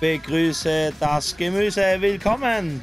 begrüße das Gemüse. Willkommen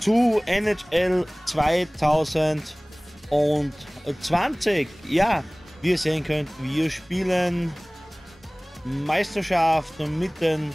zu NHL 2020. Ja, wie ihr sehen könnt, wir spielen Meisterschaft mit den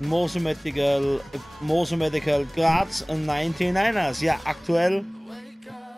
Moser Medical, Moser Medical Graz 99ers. Ja, aktuell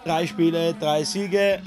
drei Spiele, drei Siege,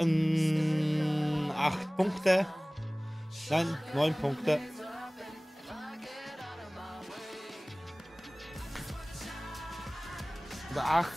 acht Punkte. Nein, neun Punkte. Oder acht.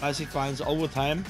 30 war ins Overtime.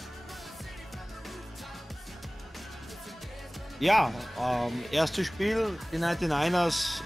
Ja, ähm, erstes Spiel, die 99ers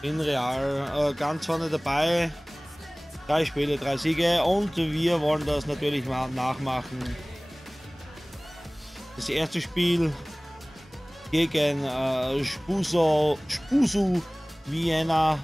in Real äh, ganz vorne dabei. Drei Spiele, drei Siege und wir wollen das natürlich mal nachmachen. Das erste Spiel gegen äh, Spuso, Spusu Vienna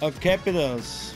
äh, Capitals.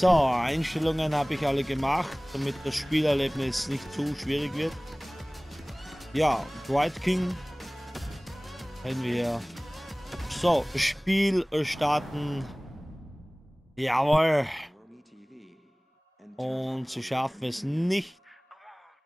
So, Einstellungen habe ich alle gemacht, damit das Spielerlebnis nicht zu schwierig wird. Ja, Dwight King kennen wir so, Spiel starten. Jawohl. Und sie schaffen es nicht,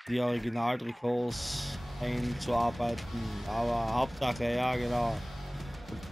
die Originaltrikots einzuarbeiten. Aber Hauptsache, ja genau.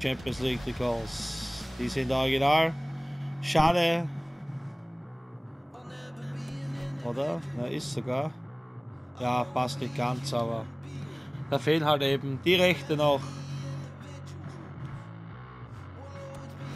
Champions League Trikots. Die sind original. Schade. Oder? Na, ist sogar. Ja, passt nicht ganz, aber da fehlen halt eben die Rechte noch.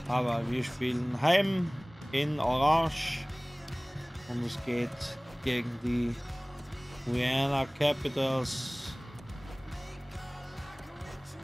Aber wir spielen heim in Orange und es geht gegen die Vienna Capitals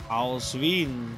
aus Wien.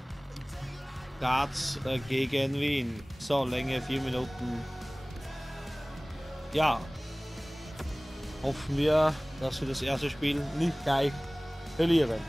Graz äh, gegen Wien. So, Länge 4 Minuten. Ja. Hoffen wir, dass wir das erste Spiel nicht gleich verlieren.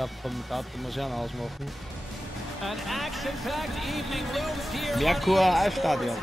glaube, Kommentator muss ja ausmachen. Merkur Eisstadion.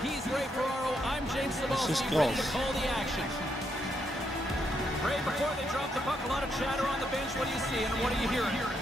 Das ist groß. Christopher Nielstad. Man of the Match im letzten Spiel. Who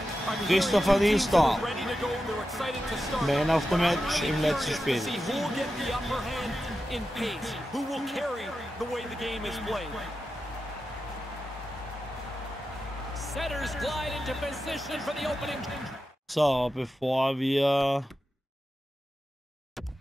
will carry the way the game is played? So, bevor wir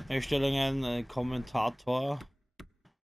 Erstellungen, äh, Kommentator,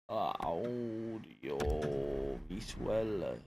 Audio, visuelle.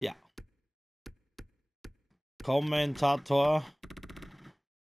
Ja. Kommentator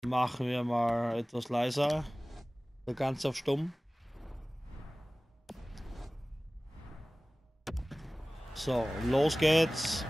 machen wir mal etwas leiser. Ganz auf stumm. So, los geht's.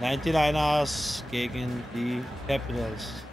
99ers gegen die Capitals.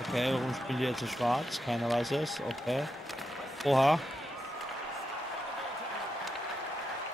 Okay, warum spielen die jetzt so schwarz? Keiner weiß es. Okay. Oha.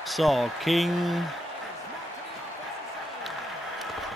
So, King.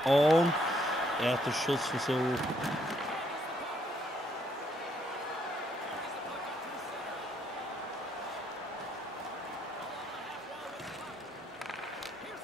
Und erster Schussversuch.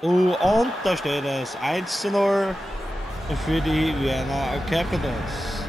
Uh, und da steht es 1 zu 0 für die Vienna Capitals.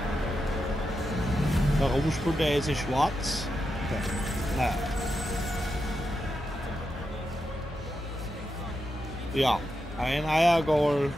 Warum spielt er jetzt schwarz? Naja. Ja, ein Eiergoal.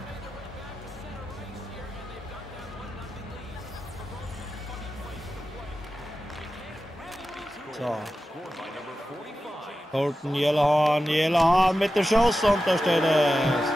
So. Colton Yellowhorn, Yellowhorn mit dem Schuss und da steht es.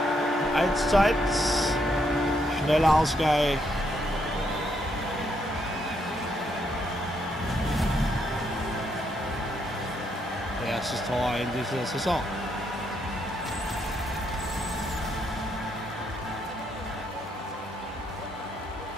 1 zu 1. Schneller Ausgleich. Erstes Tor in dieser Saison.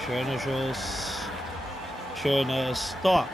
Schöner Schuss. Schönes Tor.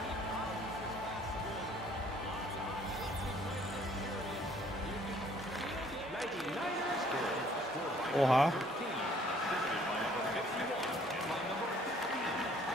Oha.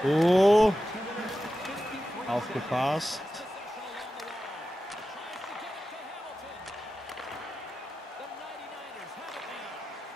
Oh. Aufgepasst.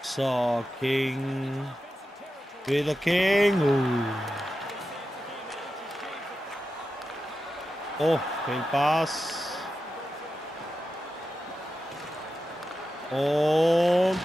So, King. Wieder King. Uh. Oh, den Pass. Und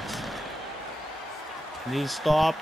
Nils Stop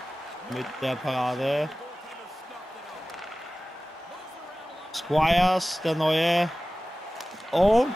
mit der Parade. Squires, der neue. Und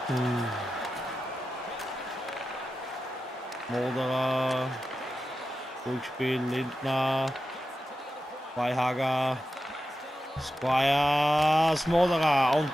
Moderer. Rückspiel, Lindner. Weihager. Squires, Moderer und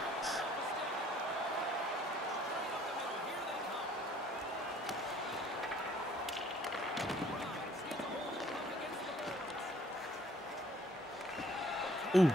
Uh.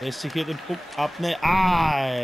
Lässt sich hier den Puck abnehmen. Ah!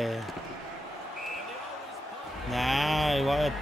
Nein, war ja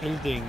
Building.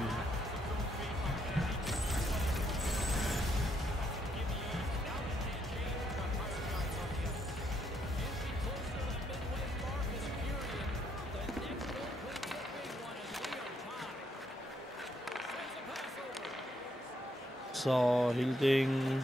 So, Hilding.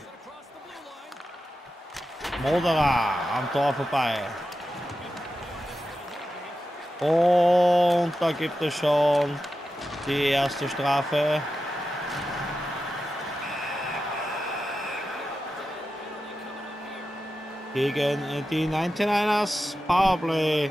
Moderer am Tor vorbei. Und da gibt es schon die erste Strafe. Gegen die 99ers. Powerplay.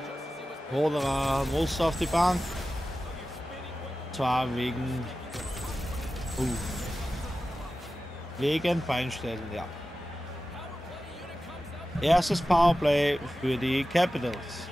Moderer muss auf die Bank. Zwar wegen... Uh, wegen Beinstellen, ja. Erstes Powerplay für die Capitals.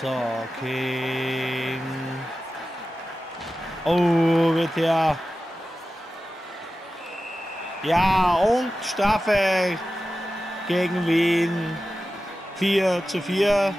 So, King. Oh, wird ja. Ja, und Strafe gegen Wien. 4 zu 4.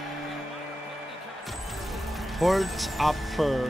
Holzapfel.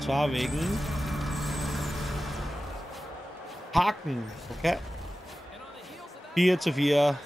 Zwar wegen Haken, okay? 4 zu 4.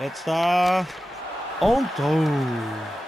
Jetzt da. Und oh.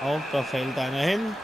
Und da fällt einer hin.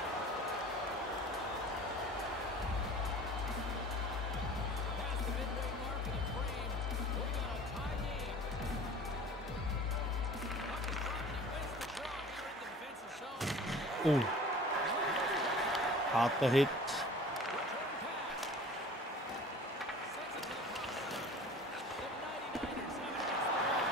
Uh. Harter Hit.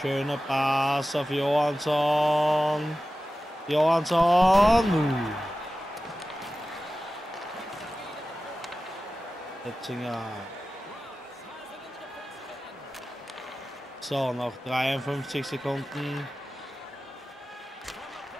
Schöner Pass auf Johansson. Johansson. Setzinger. So, noch 53 Sekunden.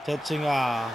Setzinger.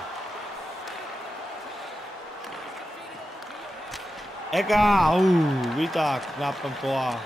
Egger. Uh, wieder knapp am Tor.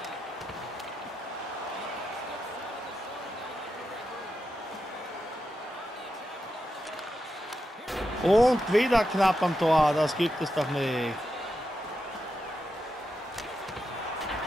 Und wieder knapp am Tor. Das gibt es doch nicht.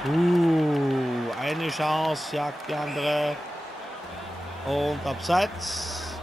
Uh, eine Chance, jagt die andere. Und abseits.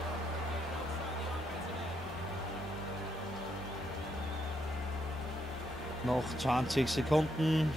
Noch 20 Sekunden.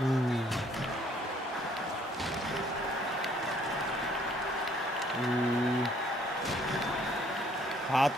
Uh.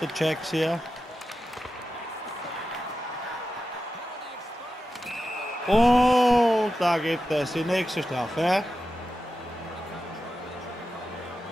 Harte Checks hier. Und da gibt es die nächste Strafe.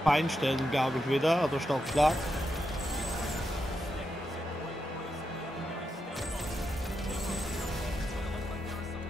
Beinstellen, glaube ich, wieder, oder Stockschlag.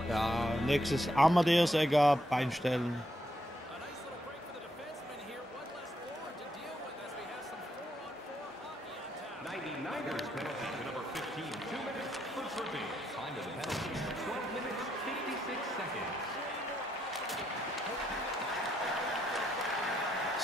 Ja, nächstes Amadeus Egger, Beinstellen.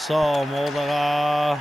So, Moderer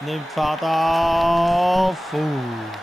nimmt Fahrt auf. Uh. Hm.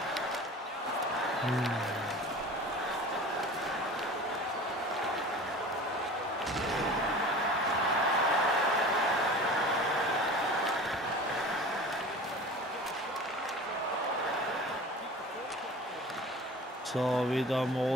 So, wieder Moderer.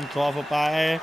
Am Tor vorbei.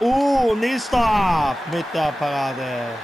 Uh, Nilstorp mit der Parade.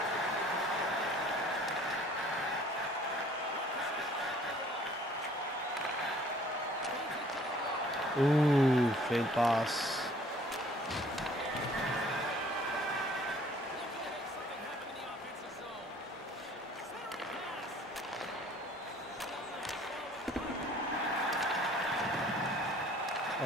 Uh, Fehlpass.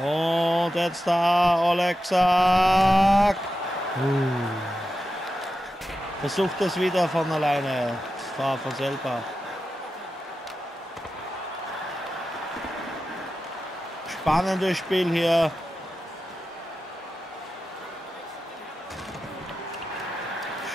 Und jetzt da. Uh. Versucht es wieder von alleine. War von selber. Spannendes Spiel hier.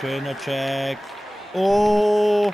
Schöner Check. Oh.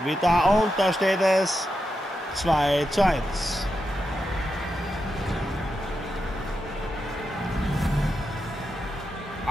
Wieder und da steht es 2 zu 1.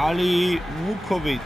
Ali Vukovic.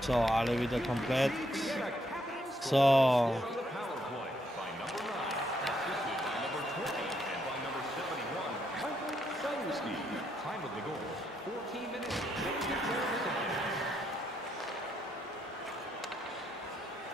So, alle wieder komplett. So.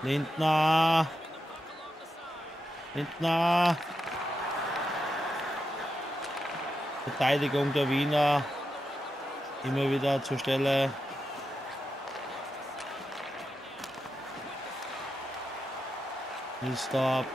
Lindner. Lindner. Verteidigung der Wiener. Immer wieder zur Stelle. Stop.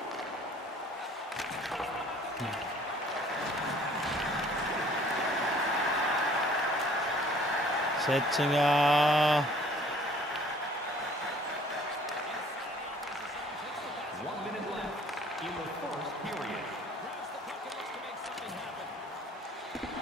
Setzinger.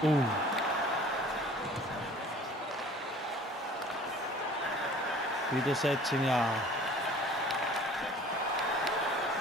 Uh. Wieder Setzinger.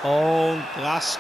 Und Rask.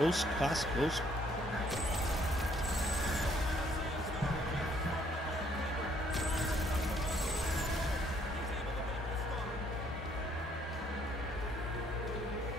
Rusk, Rask, Rusk.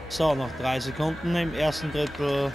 So, noch drei Sekunden im ersten Drittel.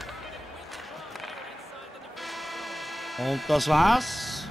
Und das war's.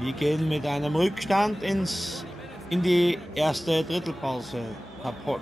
Wir gehen mit einem Rückstand ins, in die erste Drittelpause.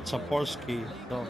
Zapolski. So.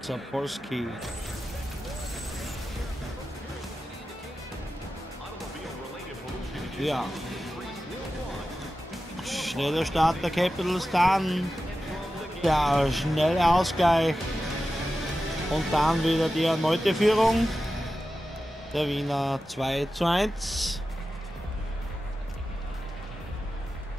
Zapolski. Ja. Schneller Start der Capitals dann. Der schnelle Ausgleich. Und dann wieder die erneute Führung der Wiener 2 zu 1.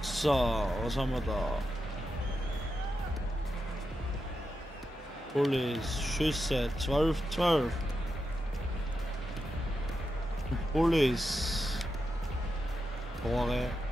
So, was haben wir da? Bullis, Schüsse, 12, 12. Bullis, Tore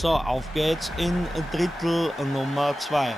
So, auf geht's in Drittel Nummer 2.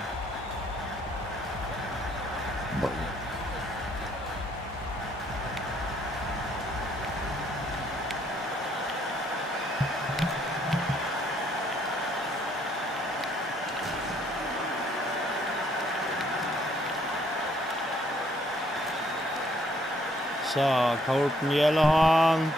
So, Colton Yellowhorn.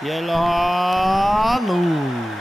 Yellowhorn. Uh.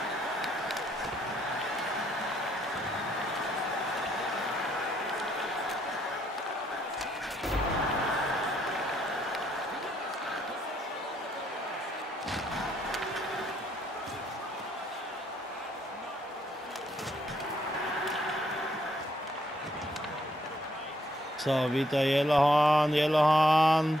So, wieder Yellowhorn, Yellowhorn.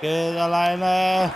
Geht alleine.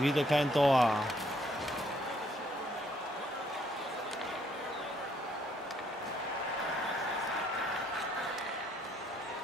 Wieder kein Tor.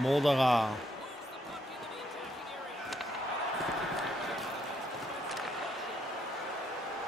Moderer.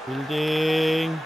Building.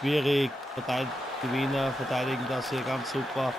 Schwierig. Verteidigt die Wiener verteidigen das hier ganz super.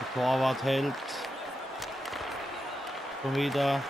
Der Torwart hält. Schon wieder.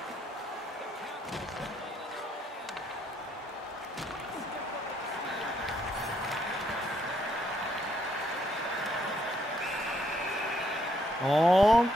Und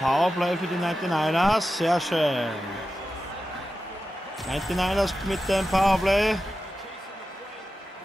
Powerplay für die 99ers. Sehr schön. 99ers mit dem Powerplay.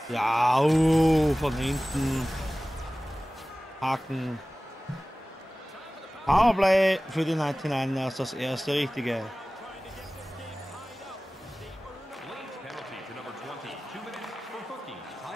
Ja, uh, von hinten. Haken. Powerplay für die 99ers, das erste richtige.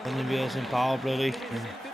Können wir es im Powerplay richten.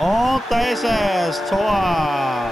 Und da ist es, Tor.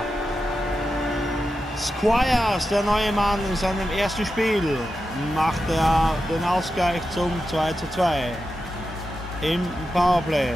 Squires, der neue Mann in seinem ersten Spiel, macht er den Ausgleich zum 2 zu 2 im Powerplay.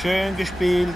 Schön gespielt.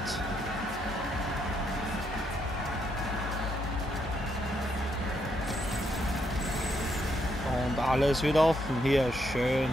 Und alles wieder offen hier. Schön.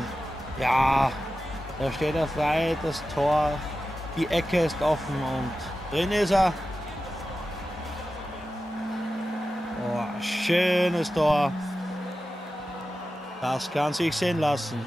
Ja, da steht er frei, das Tor, die Ecke ist offen und drin ist er. Oh, schönes Tor. Das kann sich sehen lassen.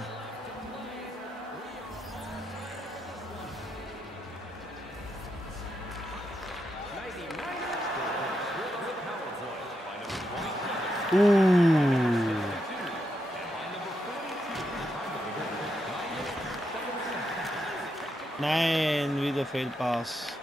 Nein, wieder Fehlpass.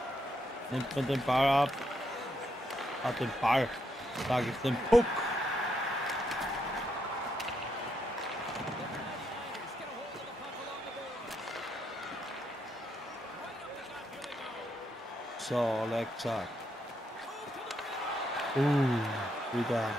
Nimmt man den Ball ab. Hat den Ball. Sage ich den Puck. So, leckt zack. Uh, wieder.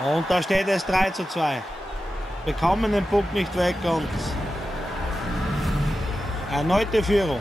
Und da steht es 3 zu 2. Bekommen den Puck nicht weg und erneute Führung.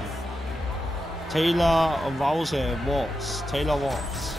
Taylor Wause, Walls, Taylor Walls.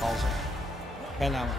Wause. Keine Ahnung.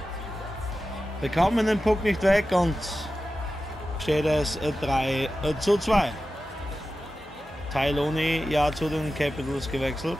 Bekommen den Puck nicht weg und steht es 3 zu 2. Tyloni ja zu den Capitals gewechselt.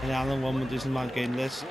Keine Ahnung, warum man diesen Mann gehen lässt.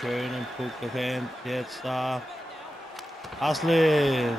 Schönen Puck erkennt jetzt da. Aslin.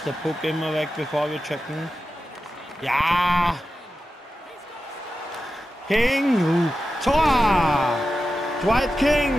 Ist der Puck immer weg, bevor wir checken. Ja! King! Tor! Dwight King!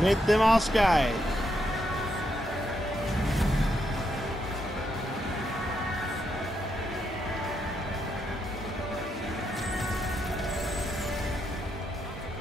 Mit dem Ausgleich.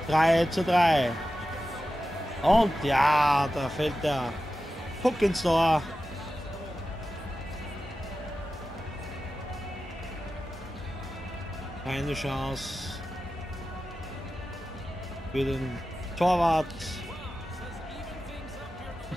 Drei zu drei. Und ja, da fällt der Puck ins Tor. Keine Chance. Für den Torwart.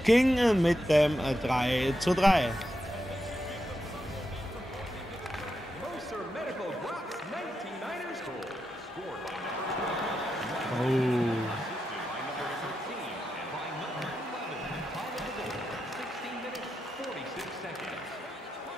Ging mit dem 3 zu 3.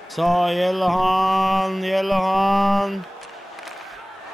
So, Yellowhorn, Yellowhorn.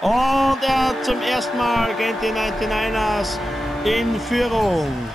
Und er hat zum ersten Mal gegen die 99ers in Führung.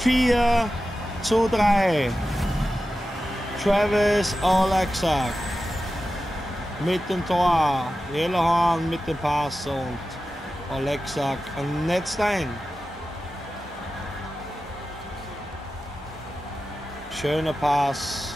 4 zu 3. Travis Alexa mit dem Tor. Yellowhorn mit dem Pass und Alexa netzt ein. Schöner Pass.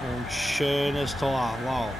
Und schönes Tor. Wow.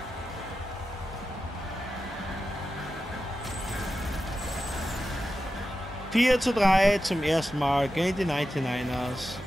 Vier zu drei zum ersten Mal gegen die 99ers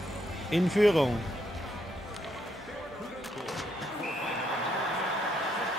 in Führung.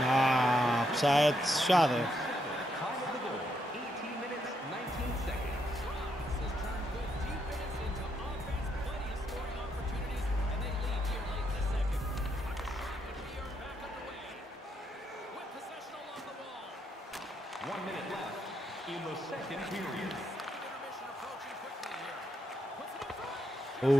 Na, abseits, schade.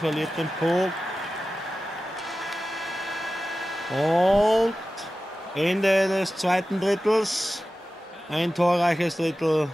Verliert den Puck. Und Ende des zweiten Drittels. Ein torreiches Drittel.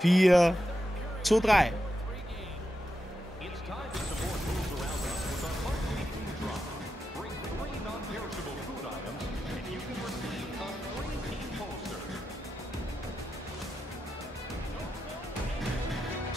4 zu 3.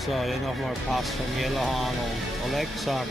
So, hier nochmal Pass von Yellowhorn und Alexa.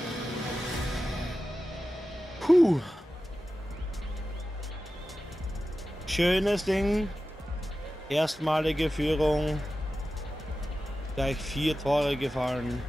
Puh. Schönes Ding. Erstmalige Führung. Gleich vier Tore gefallen.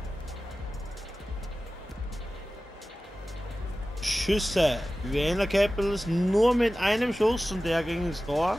Schüsse. Vienna Capitals nur mit einem Schuss und der ging ins Tor.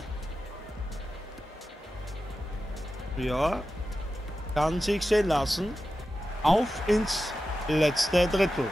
Ja, kann sich sehen lassen. Auf ins letzte Drittel.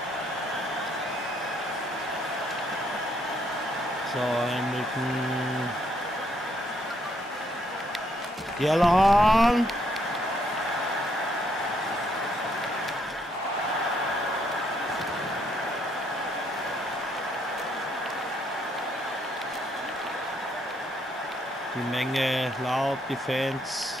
Die Menge laut, die Fans.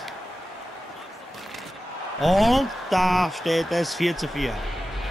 Und da steht es 4 zu 4.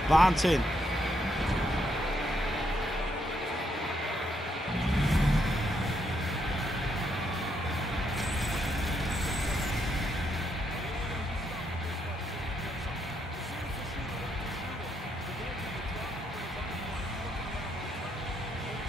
Wahnsinn.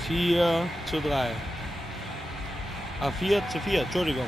Vier zu drei. Ah, 4 zu 4, Entschuldigung.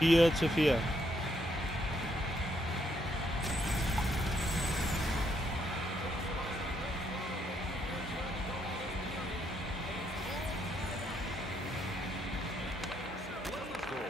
4 zu 4.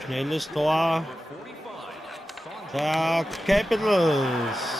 Schnelles Tor. Der Capitals.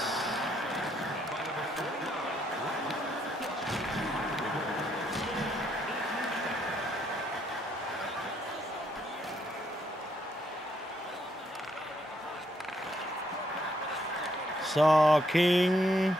So, King.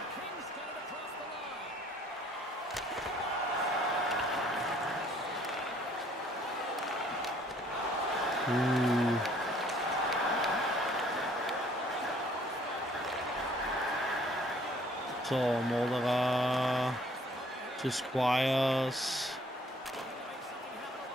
So, Molderer zu Squires.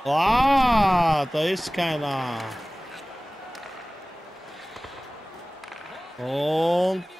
Ah, da ist keiner. Und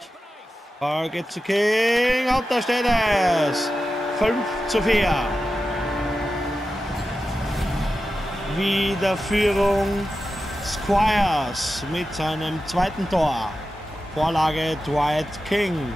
Ball geht zu King und da steht es. 5 zu 4. wieder Führung Squires mit seinem zweiten Tor. Vorlage Dwight King.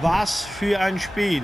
Was für ein Spiel.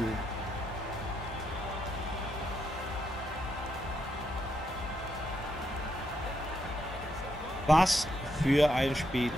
Was für ein Spiel.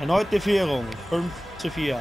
Erneute Führung. 5 zu 4.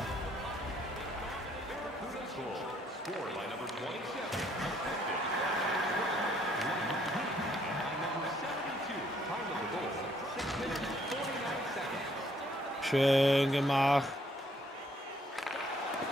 Schön gemacht.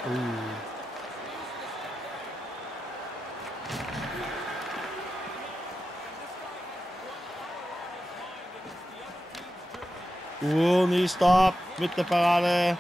Uh. Uni Stop mit der Parade.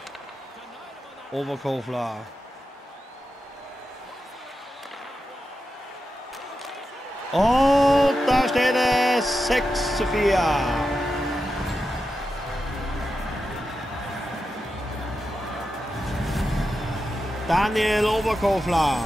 Oberkofler. Und da steht es 6 zu 4. Daniel Oberkofler.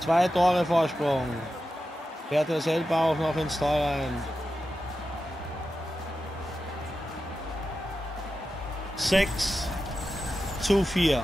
Zwei Tore Vorsprung. Fährt er selber auch noch ins Tor rein. Sechs zu vier.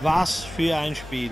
Was für ein Spiel.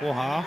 Oha.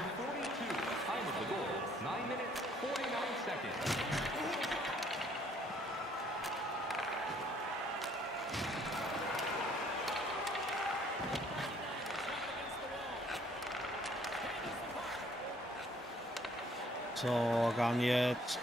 Gang jetzt.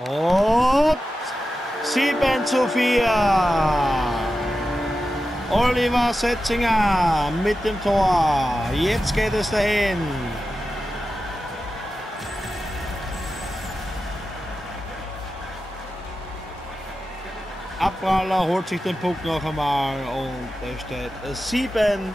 Und 7 zu 4. Oliver Setzinger mit dem Tor. Jetzt geht es dahin. Abpraller holt sich den Puck noch einmal und es steht 7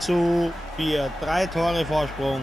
zu 4. Drei Tore Vorsprung.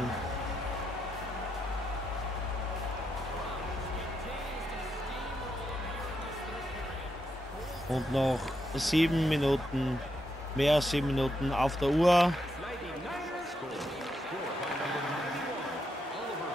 Noch sieben Minuten, mehr als sieben Minuten auf der Uhr.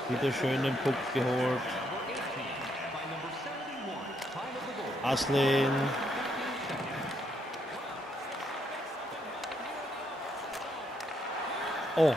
Wieder schön den Puck geholt. Aslin. Oh.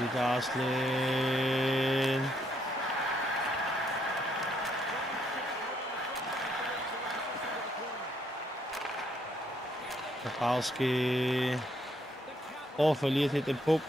Wieder Aslin. Kapowski. Oh, verliert hier den Puck.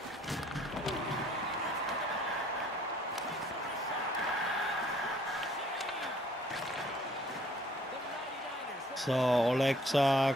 So, Alexa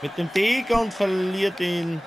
mit dem Deg und verliert ihn.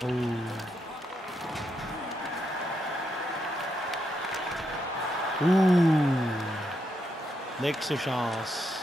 Uh. Nächste Chance.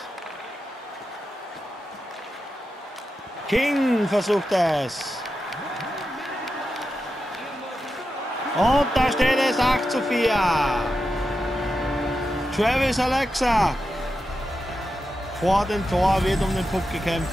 King versucht es. Und da steht es 8 zu 4. Travis Alexa. Vor dem Tor wird um den Puck gekämpft.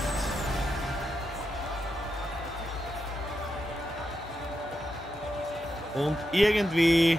Und irgendwie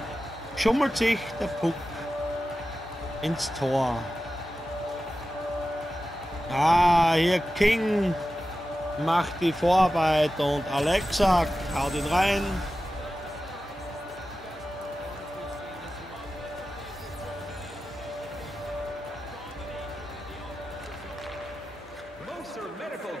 schummelt sich der Puck ins Tor. Ah, hier King macht die Vorarbeit und Alexa haut ihn rein.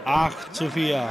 Acht zu vier.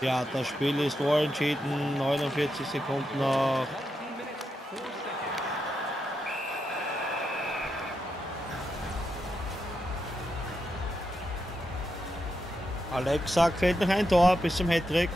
Ja, das Spiel ist entschieden. 49 Sekunden noch. Alexa fehlt noch ein Tor bis zum Hattrick.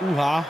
Uha.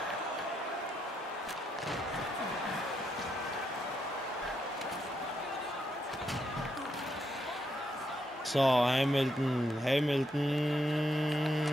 So, Hamilton, Hamilton.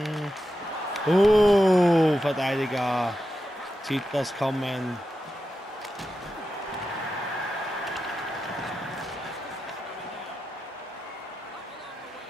Oh, Verteidiger. Sieht das kommen.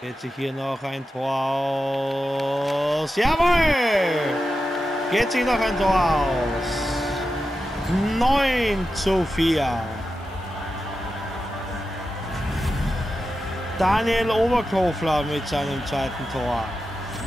Geht sich hier noch ein Tor aus. Jawohl! Geht sich noch ein Tor aus. 9 zu 4. Daniel Oberkofler mit seinem zweiten Tor.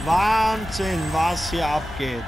Wahnsinn, was hier abgeht.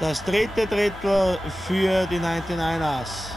Das dritte Drittel für die 99ers.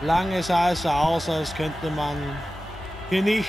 Lange sah es aus, als könnte man hier nicht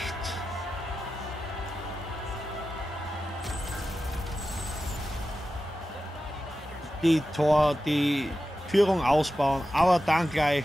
die Tor, die Führung ausbauen, aber dann gleich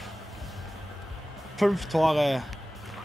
fünf Tore.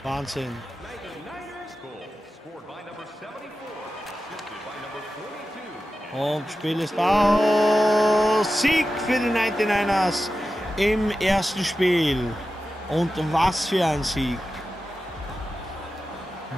Wahnsinn. Und Spiel ist aus. Sieg für die 99ers im ersten Spiel. Und was für ein Sieg.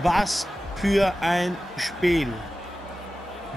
Was für ein Spiel.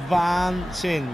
Wahnsinn.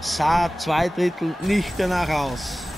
Sah zwei Drittel nicht danach aus.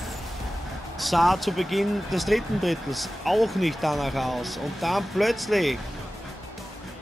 Sah zu Beginn des dritten Drittels auch nicht danach aus. Und dann plötzlich,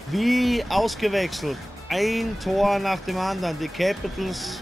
wie ausgewechselt, ein Tor nach dem anderen. Die Capitals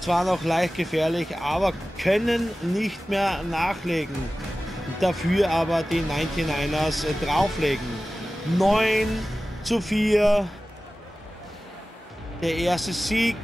zwar noch leicht gefährlich, aber können nicht mehr nachlegen. Dafür aber die 99ers drauflegen. 9 zu 4. Der erste Sieg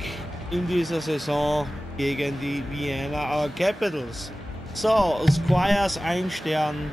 in dieser Saison gegen die Vienna Capitals. So, Squires ein Stern,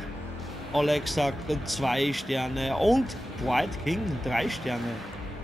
Alexa zwei Sterne und White King drei Sterne.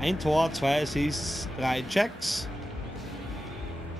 Ein Tor, zwei Assists, drei Checks.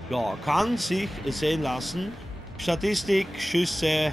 Ja, kann sich sehen lassen. Statistik, Schüsse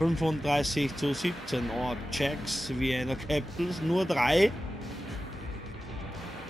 35 zu 17. Oh, Checks, Vienna Capitals nur drei.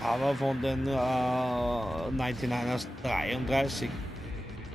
Aber von den äh, 99ers 33.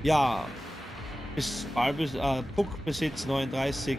Ja, bis Ballbes äh, Puckbesitz 39.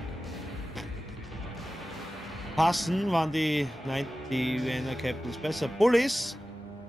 Passen waren die, nein, die Vienna Capitals besser. Bullies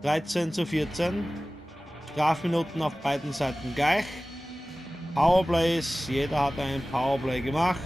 13 zu 14. Strafminuten auf beiden Seiten gleich. Powerplays, jeder hat ein Powerplay gemacht.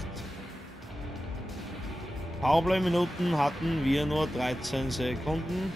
Powerplay-Minuten hatten wir nur 13 Sekunden.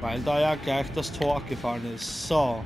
Weil da ja gleich das Tor gefallen ist. So.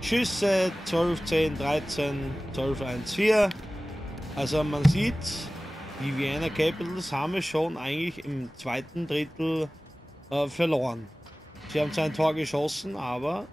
Schüsse 12, 10, 13, 12, 1, 4. Also man sieht, die Vienna Capitals haben es schon eigentlich im zweiten Drittel äh, verloren. Sie haben zwar ein Tor geschossen, aber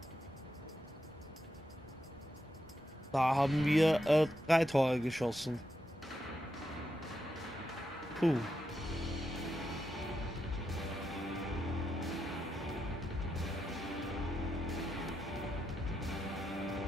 da haben wir äh, drei Tore geschossen. Puh.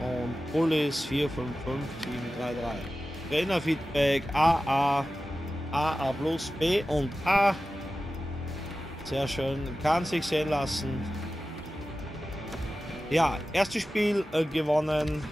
Und Bullis 455733. Trainerfeedback AA, AA plus B und A. Sehr schön, kann sich sehen lassen. Ja, erstes Spiel äh, gewonnen.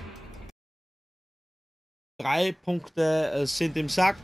Drei Punkte äh, sind im Sack.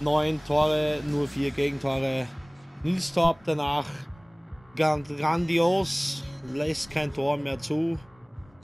Neun Tore, nur vier Gegentore. Nils Torp danach grandios, lässt kein Tor mehr zu.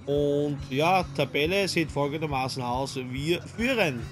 Und ja, Tabelle sieht folgendermaßen aus. Wir führen.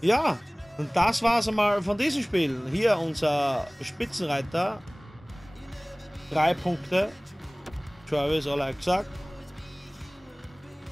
Ja, und das war es einmal von diesem Spiel. Hier unser Spitzenreiter. Drei Punkte. Travis Alexa.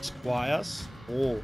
Squires. Oh.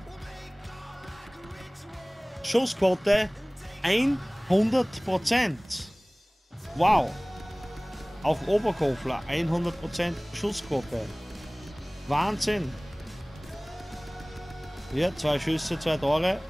Schussquote 100%. Wow. Auch Oberkofler 100% Schussquote. Wahnsinn. Ja, zwei Schüsse, zwei Tore.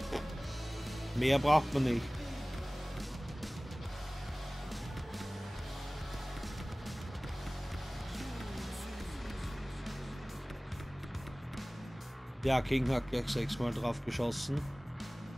Mehr braucht man nicht. Ja, King hat gleich sechsmal drauf geschossen.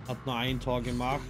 Hat nur ein Tor gemacht.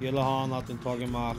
Yellowhorn hat ein Tor gemacht.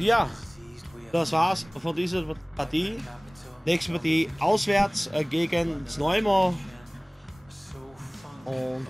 Ja, das war's von dieser Partie. Nächste Partie auswärts äh, gegen Zneumo. Und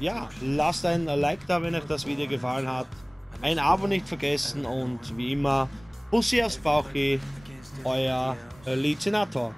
ja, lasst ein Like da, wenn euch das Video gefallen hat. Ein Abo nicht vergessen und wie immer, Bussi aufs Bauchi, euer Lizinator.